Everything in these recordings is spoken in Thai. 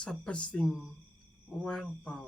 สรรพสิ่งว่างเปล่า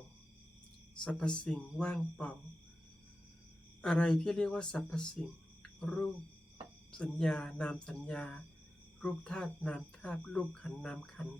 สรรพสิ่งว่างเปล่า อะไรที่เรียกว่าสรรพสิ่ง รูปสัญญานามสัญญา รูปธาตุนามธาตุรูปขันธ์นามขันธ์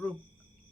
รูป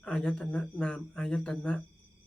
อายตนะนามอายตนะ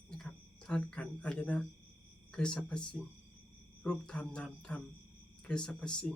นะครับธาตุขันธ์อายตนะคือสรรพสิ่ง รูปธรรมนามธรรม คือสรรพสิ่ง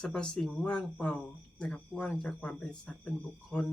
สรรพสิ่งว่างเปล่านะครับว่างจากความเป็นสัตว์เป็นบุคคล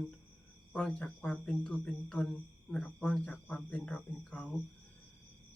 ว่างจากความเป็นตัวเป็นตนนะครับว่างจากความเป็นเราเป็นเขา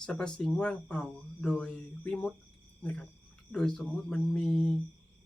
สรรพสิ่งว่างเปล่าโดยวิมุตตินะครับ โดยสมมุติมันมี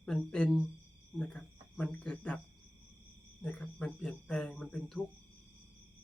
มันเป็นนะครับ มันเกิดดับนะครับ มันเปลี่ยนแปลงมันเป็นทุกข์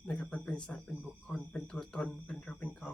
นะครับ มันเป็นสัตว์เป็นบุคคล เป็นตัวตนเป็นเราเป็นเขา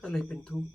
ก็เลยเป็นทุกข์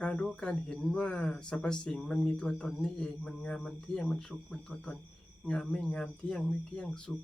การรู้การเห็นว่าสรรพสิ่งมันมีตัวตนนี่เอง มันงามมันเที่ยงมันสุขมันตัวตน งามไม่งามเที่ยงไม่เที่ยงสุข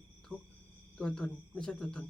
ตัวตนไม่ใช่ตัวตน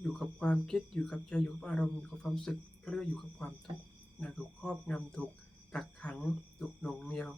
อยู่กับความคิดอยู่กับใจอยู่กับอารมณ์อยู่กับความรู้สึกก็เรียกอยู่กับความทุกข์นะถูกครอบงำถูกกักขังถูกหน่วงเหนียว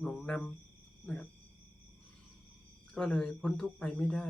หน่วงนำนะครับก็เลยพ้นทุกข์ไปไม่ได้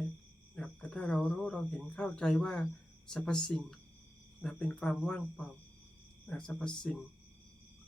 นะครับแต่ถ้าเรารู้เราเห็นเข้าใจว่าสรรพสิ่งนะเป็นความว่างเปล่านะสรรพสิ่ง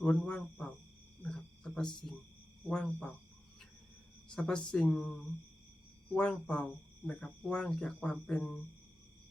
ล้วนว่างเปล่านะครับสรรพสิ่งว่างเปล่าสรรพสิ่งว่างเปล่า นะครับว่างจากความเป็น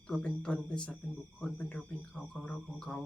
ตัวเป็นตนเป็นสัตว์เป็นบุคคล เป็นเราเป็นเขาของเราของเขา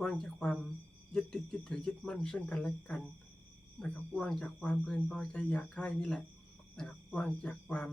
ว่างจากความยึดติดยึดถือยึดมั่นซึ่งกันและกันนะครับว่างจากความเพลินพอใจอยากใคร่นี่แหละนะครับว่างจากความ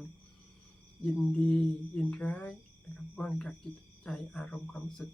ยินดียินร้ายนะครับว่างจากจิตใจอารมณ์ความรู้สึก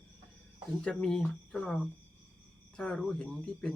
ถึงจะมีก็ถ้ารู้เห็นที่เป็น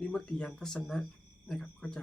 วิมุตติยานทัศนะนะครับ ก็จะ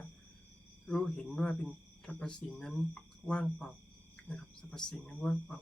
รู้เห็นว่าเป็นสรรพสิ่งนั้นว่างเปล่า นะครับสรรพสิ่งนั้นว่างเปล่า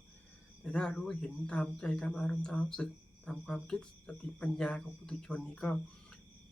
แต่ถ้ารู้เห็นตามใจตามอารมณ์ตามรู้สึกตามความคิดสติปัญญาของปุถุชนนี้ก็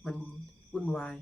มันวุ่นวาย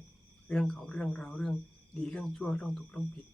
เรื่องเขาเรื่องราวเรื่องดีเรื่องชั่วเรื่องถูกเรื่องผิด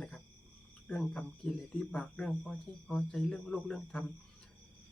นะครับ เรื่องกรรมกิเลสที่บากเรื่องพอใจพอใจเรื่องโลกเรื่องธรรม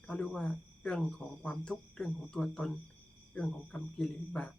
เขาเรียกว่าเรื่องของความทุกข์เรื่องของตัวตน เรื่องของกรรมกิเลสิบาก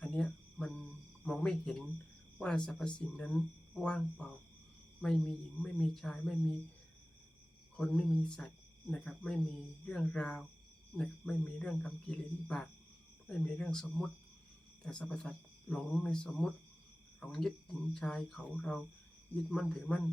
อันเนี้ยมันมองไม่เห็นว่าสรรพสิ่งนั้นว่างเปล่า ไม่มีหญิงไม่มีชายไม่มีคนไม่มีสัตว์นะครับ ไม่มีเรื่องราวนะครับไม่มีเรื่องกรรมกิเลสิบากไม่มีเรื่องสมมุติ แต่สรรพสัตว์หลงในสมมุติหลงยึดหญิงชายเขาเรายึดมั่นถือมั่น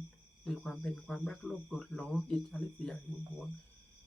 ในความเป็นความรักโลภโกรธหลงอิจฉาริษยาหึงหวง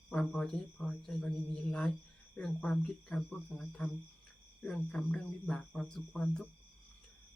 ความพอใจพอใจวันนี้มีร้ายเรื่องความคิดการพูดการทำเรื่องกรรมเรื่องวิบากความสุขความทุกข์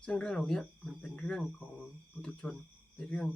ซึ่งเรื่องเหล่านี้มันเป็นเรื่องของปุถุชนเป็นเรื่อง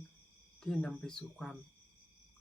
ที่นำไป สู่ความ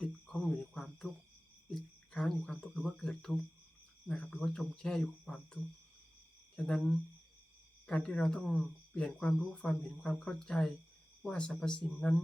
ติดข้องอยู่ในความทุกข์ติดค้างอยู่ความทุกข์หรือว่าเกิดทุกข์นะครับ หรือว่าจมแช่อยู่กับความทุกข์ฉะนั้นการที่เราต้องเปลี่ยนความรู้ความเห็นความเข้าใจว่าสรรพสิ่งนั้น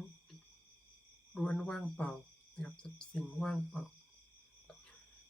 ล้วนว่างเปล่านะครับสรรพสิ่งว่างเปล่า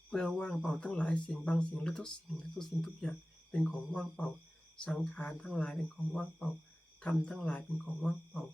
เมื่อว่างเปล่าทั้งหลายสิ่งบางสิ่งหรือทุกสิ่งทุกสิ่งทุกอย่างเป็นของว่างเปล่า สังขารทั้งหลายเป็นของว่างเปล่าธรรมทั้งหลายเป็นของว่างเปล่า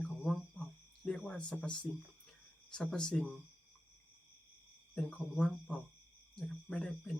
เป็นของว่างเปล่า เรียกว่าสรรพสิ่งสรรพสิ่ง เป็นของว่างเปล่านะครับไม่ได้เป็น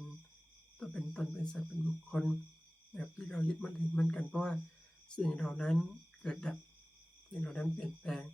ตัวเป็นตนเป็นสัตว์เป็นบุคคลแบบที่เรายึดมั่นถือมั่นกันเพราะว่าสิ่งเหล่านั้นเกิดดับ สิ่งเหล่านั้นเปลี่ยนแปลง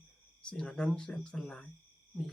สิ่งเหล่านั้นเสื่อมสลายมี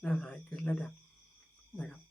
และหายเกิดและดับนะครับ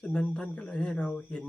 ฉะนั้นท่านก็เลยให้เราเห็น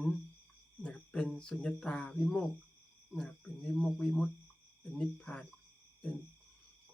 นะครับเป็นสุญญตาวิโมกนะครับเป็นวิโมกขวิมุตเป็นนิพพานเป็น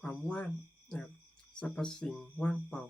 ความว่างนะครับสรรพสิ่งว่างเปล่า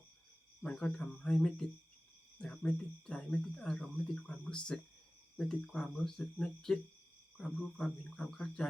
มันก็ทำให้ไม่ติดนะครับไม่ติดใจไม่ติดอารมณ์ไม่ติดความรู้สึก ไม่ติดความรู้สึกนึกคิด ความรู้ความเห็นความเข้าใจ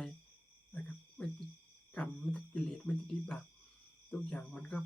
นะครับไม่ติดกรรมไม่ติดกิเลสไม่ติดวิบากทุกอย่างมันก็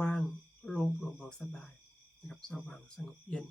ว่างโล่งโปร่งเบาสบายนะครับสว่างสงบเย็น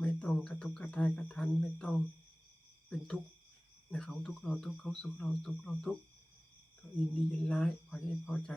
ไม่ต้องกระทบกระทายกระทันไม่ต้องเป็นทุกข์นะเขาทุกข์เราทุกข์เขาสุขเราสุขเราทุกข์ ยินดียินร้ายพอใจพอใจ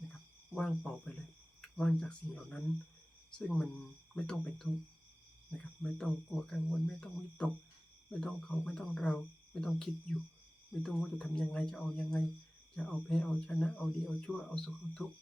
นะครับว่างเปล่าไปเลย ว่างจากสิ่งเหล่านั้น ซึ่งมันไม่ต้องเป็นทุกข์นะครับไม่ต้องกลัวกังวลไม่ต้องวิตก ไม่ต้องเขาไม่ต้องเรา ไม่ต้องคิดอยู่ ไม่ต้องว่าจะทำยังไงจะเอายังไง จะเอาแพ้เอาชนะเอาดีเอาชั่วเอาสุขเอาทุกข์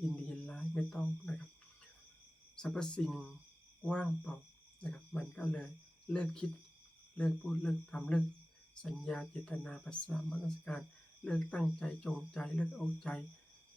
ยินดียินร้ายไม่ต้องนะครับสรรพสิ่งว่างเปล่านะครับมันก็เลยเลิกคิดเลิกพูดเลิกทำเลิกสัญญาเจตนาภาษามนสการ เลิกตั้งใจจงใจเลิกเอาใจ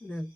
เลิก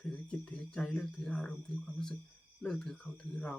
ถือจิตถือใจเลิกถืออารมณ์ถือความรู้สึก เลิกถือเขาถือเรา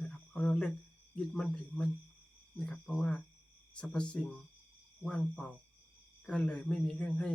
นะครับเขาเรียกเลิกยึดมั่นถือมั่นนะครับเพราะว่าสรรพสิ่งว่างเปล่า ก็เลยไม่มีเรื่องให้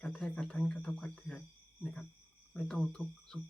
กระแทกกระทันกระทบกระเทือนนะครับ ไม่ต้องทุกข์สุข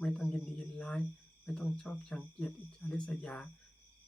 ไม่ต้องยินดียินร้าย ไม่ต้องชอบชังเกียดอิจฉาริษยา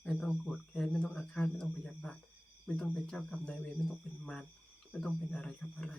ไม่ต้องโกรธแค้นไม่ต้องอาฆาตไม่ต้องพยาบาท ไม่ต้องเป็นเจ้ากรรมนายเวรไม่ต้องเป็นมารไม่ต้องเป็นอะไรกับอะไร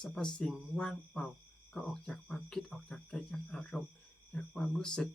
สรรพสิ่งว่างเปล่า ก็ออกจากความคิดออกจากใจจากอารมณ์ จากความรู้สึก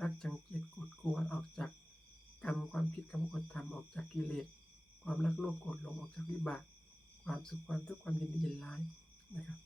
รักจังเกียดกรธกลัวออกจากกรรมความคิดกรรมกฎธรรมออกจากกิเลสความรักโลภโกรธหลงออกจากวิบากความสุขความทุกข์ความยินดียินร้ายนะครับ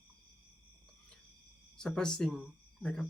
สรรพสิ่งนะครับ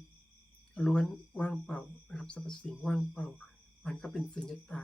ล้วนว่างเปล่านะครับสรรพสิ่งว่างเปล่า มันก็เป็นสุญญตา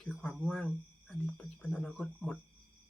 คือความว่างอดีตปัจจุบันอนาคตหมด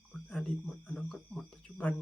หมดอดีตหมดอนาคตหมดปัจจุบัน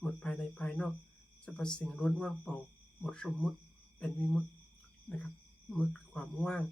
หมดภายในภายนอกสรรพสิ่งล้วนว่างเปล่าหมดสมมุติเป็นวิมุตตินะครับมุตติคือความว่าง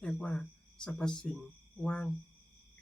เรียกว่าสรรพสิ่งว่าง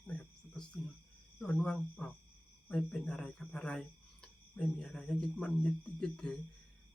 นะครับสรรพสิ่งล้วนว่างเปล่าไม่เป็นอะไรกับอะไร ไม่มีอะไรให้ยึดมั่นยึดติดยึดถือ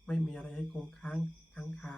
ไม่มีอะไรให้คงค้างค้างคา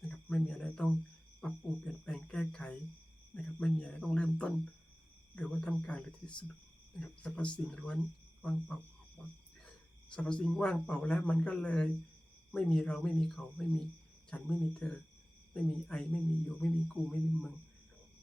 นะครับไม่มีอะไรต้องปรับปรุงเปลี่ยนแปลงแก้ไขนะครับไม่มีอะไรต้องเริ่มต้น หรือว่าทำการหรือที่สุดนะครับสรรพสิ่งล้วนว่างเปล่า สรรพสิ่งว่างเปล่าแล้วมันก็เลย ไม่มีเราไม่มีเขาไม่มีฉันไม่มีเธอ ไม่มีไอไม่มีอยู่ไม่มีกูไม่มีมึง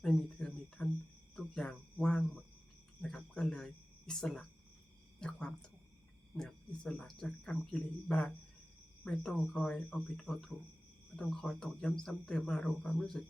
ไม่มีเธอมีท่านทุกอย่างว่างหมดนะครับ ก็เลยอิสระจากความทุกข์นะครับอิสระจากกรรมกิเลสวิบาไม่ต้องคอยเอาผิดเอาถูกไม่ต้องคอยตอกย้ำซ้ำเติมอารมณ์ความรู้สึก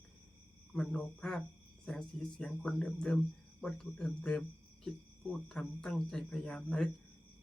มโนภาพแสงสีเสียงคนเดิมๆวัตถุเดิมๆคิดพูดทำตั้งใจพยายามระลึก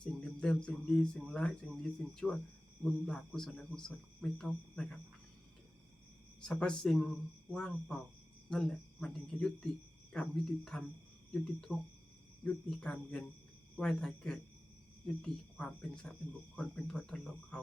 สิ่งเดิมๆสิ่งดีสิ่งร้ายสิ่งดีสิ่งชั่วบุญบาปกุศลอกุศลไม่ต้องนะครับสรรพสิ่งว่างเปล่านั่นแหละ มันถึงจะยุติกรรมยุติธรรม ยุติทุกยุติการเวียนว่ายตายเกิด ยุติความเป็นสัตว์เป็นบุคคลเป็นตัวตนของเขา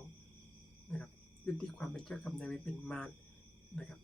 นะครับยุติความเป็นเจ้ากรรมนายเวรเป็นมารนะครับ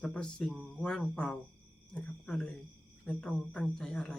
สรรพสิ่งว่างเปล่านะครับ ก็เลยไม่ต้องตั้งใจอะไร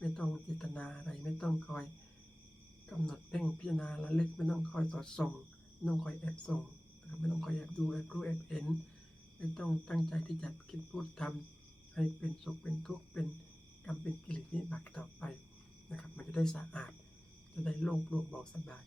ไม่ต้องเจตนาอะไร ไม่ต้องคอยกำหนดเพ่งพิจารณาละลึกไม่ต้องคอยสอดส่องไม่ต้องคอยแอบส่องนะครับไม่ต้องคอยแอบดูแอบรู้แอบเห็น ไม่ต้องตั้งใจที่จะคิดพูดทำให้เป็นสุขเป็นทุกข์เป็นกรรมเป็นกิเลสนิบากต่อไปนะครับ มันจะได้สะอาด จะได้โล่งโปร่งเบาสบาย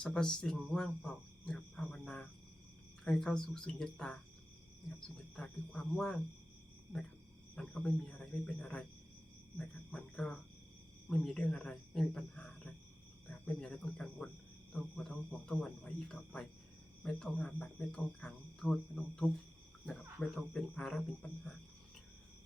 สรรพสิ่งว่างเปล่านะครับภาวนาให้เข้าสู่สุญญตานะครับสุญญตาคือความว่างนะครับมันก็ไม่มีอะไรไม่เป็นอะไร ไม่มีเรื่องอะไร ไม่มีปัญหาอะไรนะครับไม่มีอะไรต้องกังวลต้องกลัวต้องห่วงต้องหวั่นไหวอีกต่อไป ไม่ต้องอาบัตไม่ต้องขังโทษไม่ต้องทุกข์นะครับไม่ต้องเป็นภาระเป็นปัญหา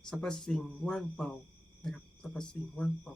สรรพสิ่งว่างเปล่านะครับสรรพสิ่งว่างเปล่า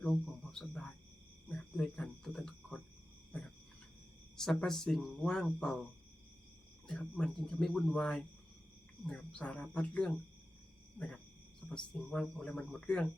โล่งโปร่งเบาสบายนะครับด้วยกันทุกท่านทุกคนนะครับสรรพสิ่งว่างเปล่านะครับมันจึงจะไม่วุ่นวายนะครับสารพัดเรื่องนะครับสรรพสิ่งว่างเปล่าแล้วมันหมดเรื่อง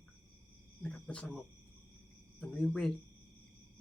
นะครับมันสงบ มันวิเวก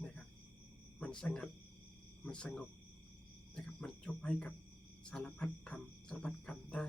นะครับ มันสงัด มันสงบนะครับ มันจบให้กับสารพัดธรรมสารพัดกรรมได้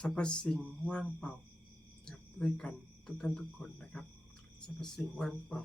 สรรพสิ่งว่างเปล่านะครับด้วยกันทุกท่านทุกคนนะครับสรรพสิ่งว่างเปล่า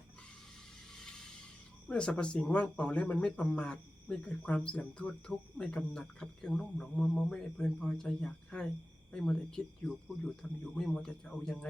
เมื่อสรรพสิ่งว่างเปล่าแล้วมันไม่ประมาทไม่เกิดความเสื่อมโทษทุกข์ไม่กำหนัดขับเครื่องนุ่มหนองมัวเมาไม่เพลินพอใจอยากให้ไม่มัวแต่คิดอยู่พูดอยู่ทำอยู่ไม่มัวแต่จะเอายังไง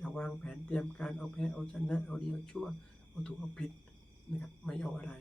จะวางแผนเตรียมการเอาแพ้เอาชนะเอาดีเอาชั่วเอาถูกเอาผิดนะครับไม่เอาอะไร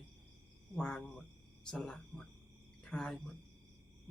วางหมด สละหมดคลายหมด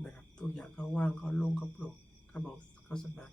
นะครับทุกอย่างก็ว่างก็โล่งก็โปร่งก็เบาก็สบาย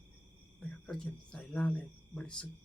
นะครับก็เก็บใส่ล่าแรงบริสุทธิ์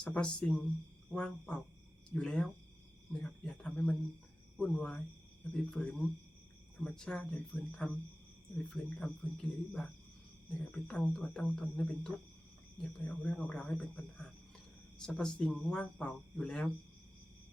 สรรพสิ่งว่างเปล่าอยู่แล้วนะครับอย่าทำให้มันวุ่นวายอย่าไปฝืนธรรมชาติอย่าไปฝืนธรรมอย่าไปฝืนกรรมฝืนกิเลสวิบากอย่าไปตั้งตัวตั้งตนให้เป็นทุกข์ อย่าไปเอาเรื่องเอาราวให้เป็นปัญหาสรรพสิ่งว่างเปล่าอยู่แล้ว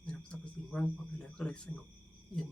นะครับสรรพสิ่งว่างเปล่าอยู่แล้วก็เลยสงบเย็น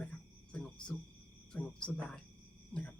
นะครับ สงบสุข สงบสบายนะครับ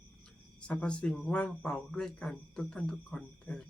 สรรพสิ่งว่างเปล่าด้วยกันทุกท่านทุกคนเกิด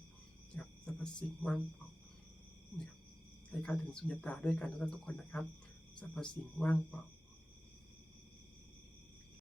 นะครับสรรพสิ่งว่างเปล่านะครับให้เข้าถึงสุญญตาด้วยกันทุกท่านทุกคนนะครับสรรพสิ่งว่างเปล่า